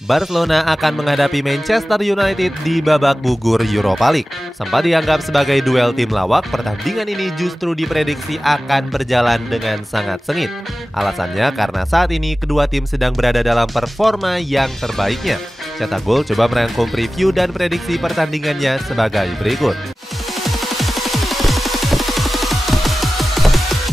Barcelona akan menghadapi Manchester United di babak gugur Europa League. Sempat dianggap sebagai duel tim lawak, pertandingan ini justru diprediksi akan berjalan dengan sangat sengit. Alasannya karena saat ini kedua tim sedang berada dalam performa yang terbaiknya. Cetak Gol coba merangkum preview dan prediksi pertandingannya sebagai berikut.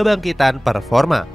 Kebangkitan performa.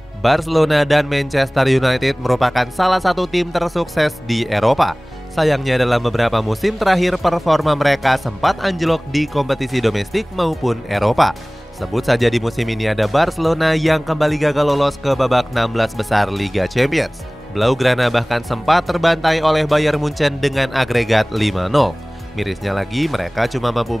Barcelona dan Manchester United merupakan salah satu tim tersukses di Eropa. Sayangnya dalam beberapa musim terakhir performa mereka sempat anjlok di kompetisi domestik maupun Eropa. Sebut saja di musim ini ada Barcelona yang kembali gagal lolos ke babak 16 besar Liga Champions. Blaugrana bahkan sempat terbantai oleh Bayern Munchen dengan agregat 5-0. Mirisnya lagi, mereka cuma mampu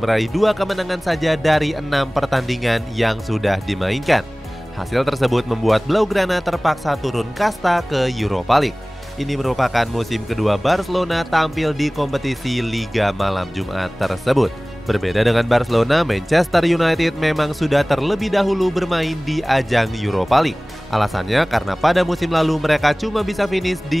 meraih dua kemenangan saja dari enam pertandingan yang sudah dimainkan. Hasil tersebut membuat Blaugrana terpaksa turun kasta ke Europa League. Ini merupakan musim kedua Barcelona tampil di kompetisi Liga Malam Jumat tersebut. Berbeda dengan Barcelona, Manchester United memang sudah terlebih dahulu bermain di ajang Europa League. Alasannya karena pada musim lalu mereka cuma bisa finish di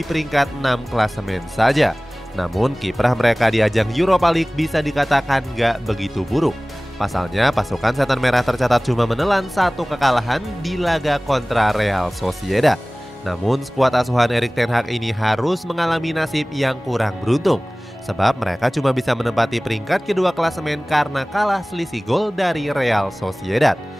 peringkat 6 klasemen saja. Namun kiprah mereka di ajang Europa League bisa dikatakan gak begitu buruk. Pasalnya pasukan setan merah tercatat cuma menelan satu kekalahan di laga kontra Real Sociedad. Namun skuad asuhan Erik Ten Hag ini harus mengalami nasib yang kurang beruntung. Sebab mereka cuma bisa menempati peringkat kedua klasemen karena kalah selisih gol dari Real Sociedad.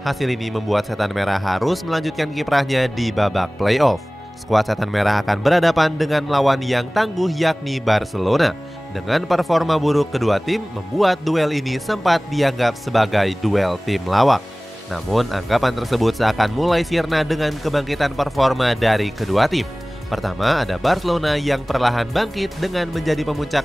Hasil ini membuat setan merah harus melanjutkan kiprahnya di babak playoff. Skuad Setan Merah akan berhadapan dengan lawan yang tangguh yakni Barcelona. Dengan performa buruk kedua tim membuat duel ini sempat dianggap sebagai duel tim lawak. Namun anggapan tersebut seakan mulai sirna dengan kebangkitan performa dari kedua tim. Pertama ada Barcelona yang perlahan bangkit dengan menjadi pemuncak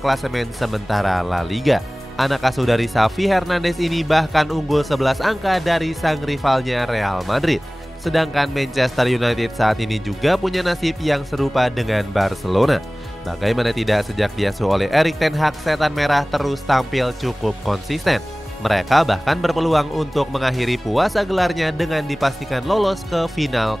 klasemen sementara La Liga. Anak asuh dari Xavi Hernandez ini bahkan unggul 11 angka dari sang rivalnya Real Madrid. Sedangkan Manchester United saat ini juga punya nasib yang serupa dengan Barcelona. Bagaimana tidak sejak diasuh oleh Erik Ten Hag, setan merah terus tampil cukup konsisten. Mereka bahkan berpeluang untuk mengakhiri puasa gelarnya dengan dipastikan lolos ke final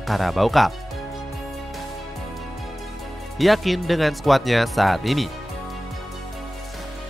Carabao Cup. Yakin dengan skuadnya saat ini.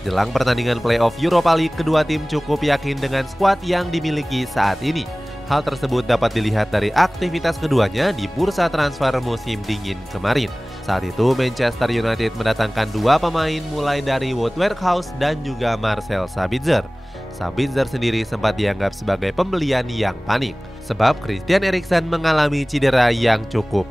Jelang pertandingan playoff Europa League, kedua tim cukup yakin dengan skuad yang dimiliki saat ini. Hal tersebut dapat dilihat dari aktivitas keduanya di bursa transfer musim dingin kemarin. Saat itu Manchester United mendatangkan dua pemain mulai dari Wout Weghorst dan juga Marcel Sabitzer. Sabitzer sendiri sempat dianggap sebagai pembelian yang panik sebab Christian Eriksen mengalami cedera yang cukup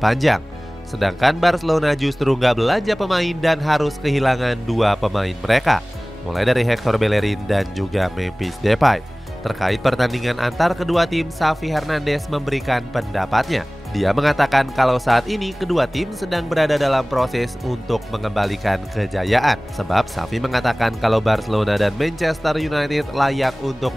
panjang. Sedangkan Barcelona justru nggak belanja pemain dan harus kehilangan dua pemain mereka, mulai dari Hector Bellerin dan juga Memphis Depay. Terkait pertandingan antar kedua tim, Safi Hernandez memberikan pendapatnya. Dia mengatakan kalau saat ini kedua tim sedang berada dalam proses untuk mengembalikan kejayaan. Sebab Safi mengatakan kalau Barcelona dan Manchester United layak untuk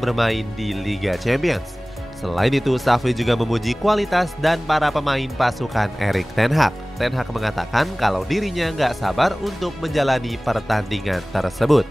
bermain di Liga Champions. Selain itu, Safi juga memuji kualitas dan para pemain pasukan Erik Ten Hag. Ten Hag mengatakan kalau dirinya nggak sabar untuk menjalani pertandingan tersebut.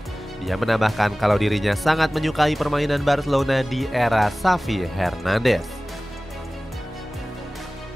Ia menambahkan kalau dirinya sangat menyukai permainan Barcelona di era Xavi Hernandez.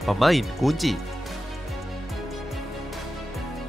Pemain kunci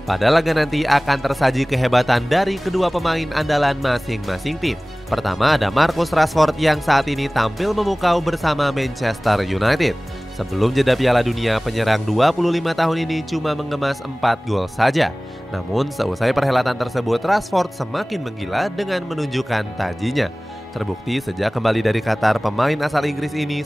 Pada laga nanti akan tersaji kehebatan dari kedua pemain andalan masing-masing tim. Pertama ada Marcus Rashford yang saat ini tampil memukau bersama Manchester United. Sebelum jeda Piala Dunia, penyerang 25 tahun ini cuma mengemas 4 gol saja. Namun seusai perhelatan tersebut, Rashford semakin menggila dengan menunjukkan tajinya. Terbukti sejak kembali dari Qatar, pemain asal Inggris ini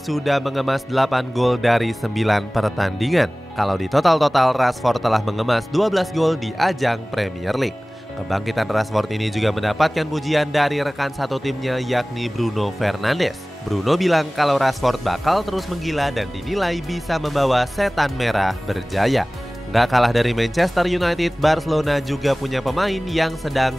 sudah mengemas 8 gol dari 9 pertandingan. Kalau di total-total, Rashford telah mengemas 12 gol di ajang Premier League. Kebangkitan Rashford ini juga mendapatkan pujian dari rekan satu timnya yakni Bruno Fernandes. Bruno bilang kalau Rashford bakal terus menggila dan dinilai bisa membawa setan merah berjaya. Nggak kalah dari Manchester United, Barcelona juga punya pemain yang sedang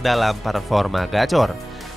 dalam performa gacor.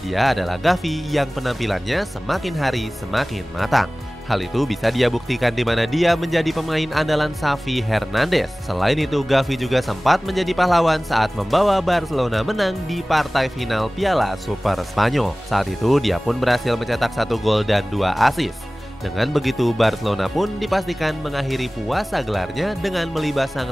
Dia adalah Gavi yang penampilannya semakin hari semakin matang. Hal itu bisa dia buktikan di mana dia menjadi pemain andalan Xavi Hernandez. Selain itu, Gavi juga sempat menjadi pahlawan saat membawa Barcelona menang di partai final Piala Super Spanyol. Saat itu, dia pun berhasil mencetak satu gol dan dua assist. Dengan begitu, Barcelona pun dipastikan mengakhiri puasa gelarnya dengan melibas sang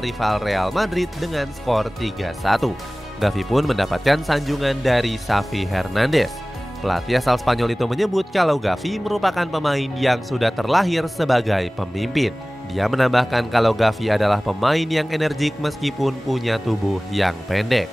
rival Real Madrid dengan skor 3-1. Gavi pun mendapatkan sanjungan dari Xavi Hernandez. Pelatih asal Spanyol itu menyebut kalau Gavi merupakan pemain yang sudah terlahir sebagai pemimpin. Dia menambahkan kalau Gavi adalah pemain yang energik meskipun punya tubuh yang pendek.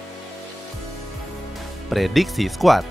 Prediksi skuad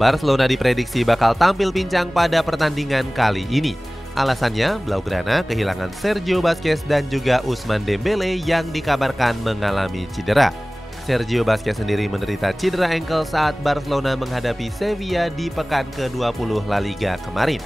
Barcelona diprediksi bakal tampil pincang pada pertandingan kali ini. Alasannya, Blaugrana kehilangan Sergio Busquets dan juga Usman Dembele yang dikabarkan mengalami cedera. Sergio Busquets sendiri menderita cedera ankle saat Barcelona menghadapi Sevilla di pekan ke-20 La Liga kemarin.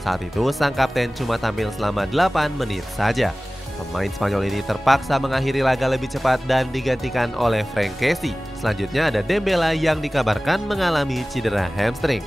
Saat itu sang kapten cuma tampil selama 8 menit saja. Pemain Spanyol ini terpaksa mengakhiri laga lebih cepat dan digantikan oleh Frank Casey. Selanjutnya ada Dembele yang dikabarkan mengalami cedera hamstring.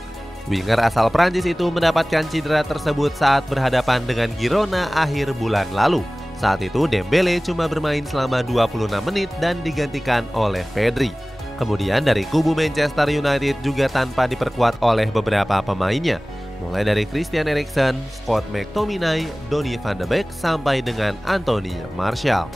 Winger asal Prancis itu mendapatkan cedera tersebut saat berhadapan dengan Girona akhir bulan lalu. Saat itu Dembele cuma bermain selama 26 menit dan digantikan oleh Pedri. Kemudian dari kubu Manchester United juga tanpa diperkuat oleh beberapa pemainnya, mulai dari Christian Eriksen, Scott McTominay, Donny van de Beek sampai dengan Anthony Martial.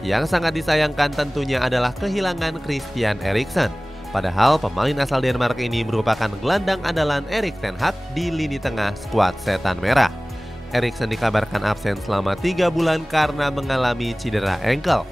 Yang sangat disayangkan tentunya adalah kehilangan Christian Eriksen. Padahal pemain asal Denmark ini merupakan gelandang andalan Erik Ten Hag di lini tengah skuad Setan Merah. Erikson dikabarkan absen selama tiga bulan karena mengalami cedera ankle.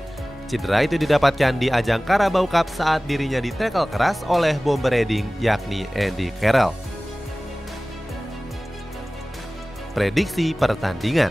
Cedera itu didapatkan di ajang Carabao Cup saat dirinya ditekel keras oleh bomber Reading yakni Andy Carroll. Prediksi pertandingan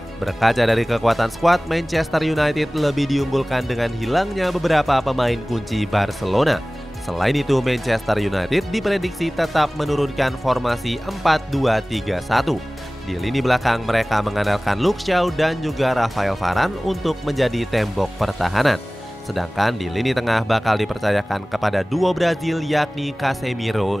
Berkaca dari kekuatan skuad, Manchester United lebih diunggulkan dengan hilangnya beberapa pemain kunci Barcelona. Selain itu, Manchester United diprediksi tetap menurunkan formasi 4-2-3-1. Di lini belakang mereka mengandalkan Luke Shaw dan juga Rafael Varane untuk menjadi tembok pertahanan. Sedangkan di lini tengah bakal dipercayakan kepada duo Brazil yakni Casemiro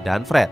dan Fred.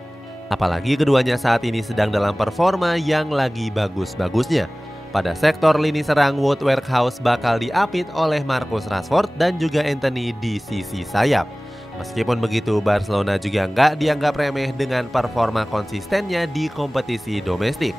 Apalagi keduanya saat ini sedang dalam performa yang lagi bagus-bagusnya. Pada sektor lini serang Woodward House bakal diapit oleh Marcus Rashford dan juga Anthony di sisi sayap. Meskipun begitu, Barcelona juga nggak dianggap remeh dengan performa konsistennya di kompetisi domestik.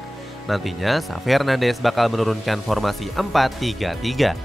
Nantinya, Xavi Hernandez bakal menurunkan formasi 4-3-3.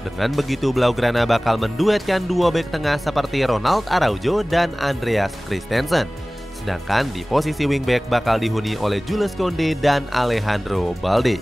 Dengan begitu, Blaugrana bakal menduetkan dua bek tengah seperti Ronald Araujo dan Andreas Christensen. Sedangkan di posisi wingback bakal dihuni oleh Jules Konde dan Alejandro Balde.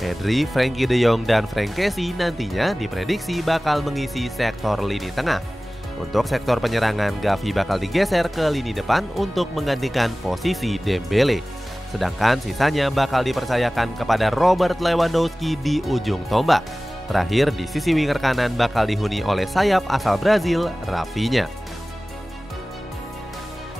Pedri, Frankie de Jong, dan Frank Kessie nantinya diprediksi bakal mengisi sektor lini tengah. Untuk sektor penyerangan, Gavi bakal digeser ke lini depan untuk menggantikan posisi Dembele. Sedangkan sisanya bakal dipercayakan kepada Robert Lewandowski di ujung tombak. Terakhir di sisi winger kanan bakal dihuni oleh sayap asal Brazil, Rafinha.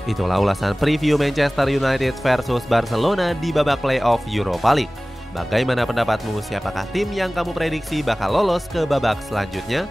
Itulah ulasan preview Manchester United versus Barcelona di babak playoff Europa League. Bagaimana pendapatmu? Siapakah tim yang kamu prediksi bakal lolos ke babak selanjutnya?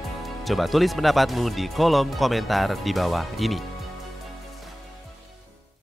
Coba tulis pendapatmu di kolom komentar di bawah ini.